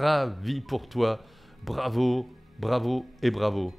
ravi pour toi. Bravo, bravo et bravo.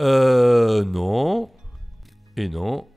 Euh, non. Et non.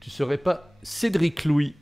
Tu serais pas Cédric Louis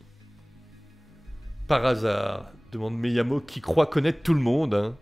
Par hasard, demande Meyamo qui croit connaître tout le monde. hein.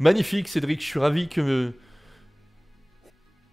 Magnifique Cédric, je suis ravi que...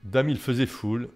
Dame, il faisait foule.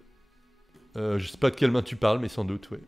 Euh, je sais pas de quelle main tu parles, mais sans doute, oui.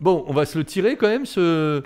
Bon, on va se le tirer quand même, ce...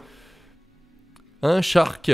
Un shark.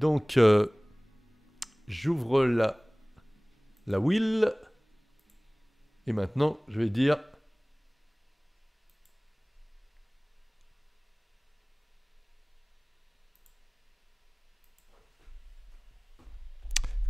Donc, euh, j'ouvre la... La wheel. Et maintenant, je vais dire...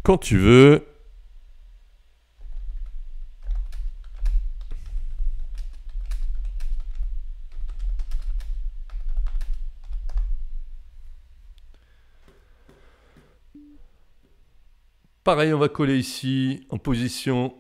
Quand tu veux. Pareil, on va coller ici en position.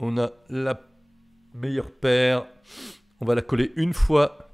On a la meilleure paire. On va la coller une fois.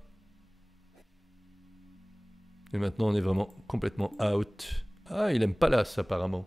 Et maintenant, on est vraiment complètement out. Ah, il aime pas l'as apparemment.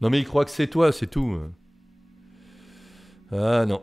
Non mais il croit que c'est toi, c'est tout. Ah non.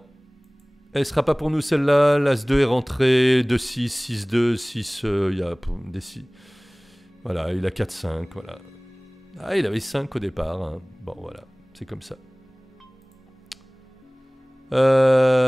Elle sera pas pour nous celle-là. L'As 2 est rentré. 2-6, 6-2, 6. euh, Il y a des 6. Voilà, il a 4-5. Voilà. Ah, il avait 5 au départ. hein. Bon, voilà. C'est comme ça.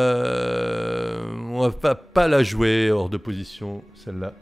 Euh, on va pas, la jouer hors de position, celle-là.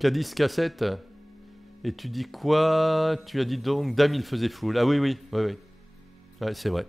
K10, K7. Et tu dis quoi? Tu as dit donc Dame, il faisait full. Ah oui, oui, oui, oui. C'est vrai.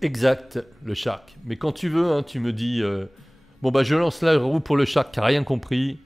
Exact, le shark. Mais quand tu veux, hein, tu me dis euh, Bon, bah, je lance la roue pour le shark qui a rien compris.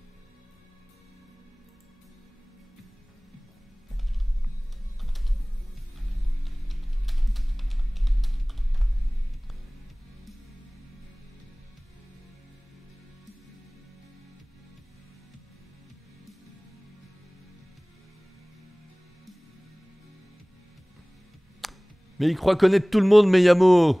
Mais il croit connaître tout le monde, Meyamo.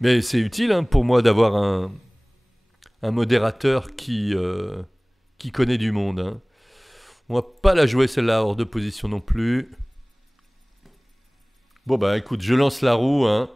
Mais c'est utile hein, pour moi d'avoir un, un modérateur qui, euh, qui connaît du monde. hein. On va pas la jouer celle-là hors de position non plus. Bon bah écoute, je lance la roue, hein,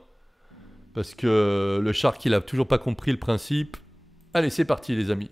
parce que le shark il a toujours pas compris le principe. Allez, c'est parti les amis.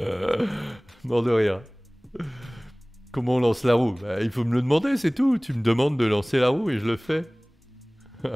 Euh, mort de rire. Comment on lance la roue? Bah, Il faut me le demander, c'est tout. Tu me demandes de lancer la roue et je le fais.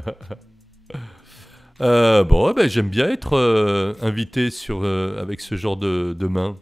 Euh, bon, ouais, bah, j'aime bien être euh, invité sur, avec ce genre de, de main.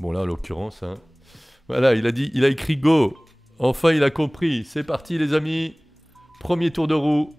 Bon, là, en l'occurrence, hein. voilà, il a dit, il a écrit go. Enfin, il a compris. C'est parti, les amis. Premier tour de roue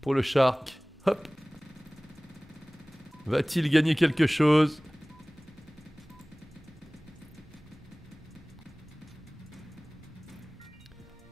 pour le shark. Hop. Va-t-il gagner quelque chose?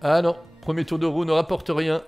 Ah non, premier tour de roue ne rapporte rien.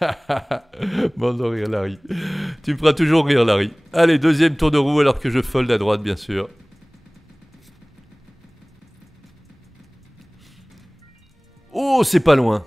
bon de rire, Larry. Tu me feras toujours rire, Larry. Allez, deuxième tour de roue alors que je fold à droite, bien sûr. Oh, c'est pas loin.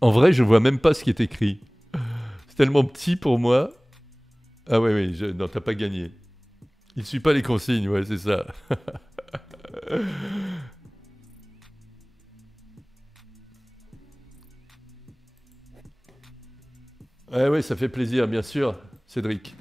En vrai, je vois même pas ce qui est écrit. C'est tellement petit pour moi. Ah oui, je... non, t'as pas gagné. Il suit pas les consignes, ouais, c'est ça. ouais, ouais, ça fait plaisir, bien sûr, Cédric.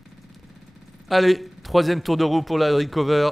Allez, troisième tour de roue pour la recover.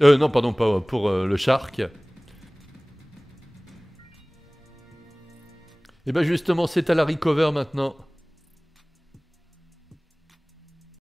Euh, non, pardon, pas pour euh, le shark. Et ben justement, c'est à la recover maintenant.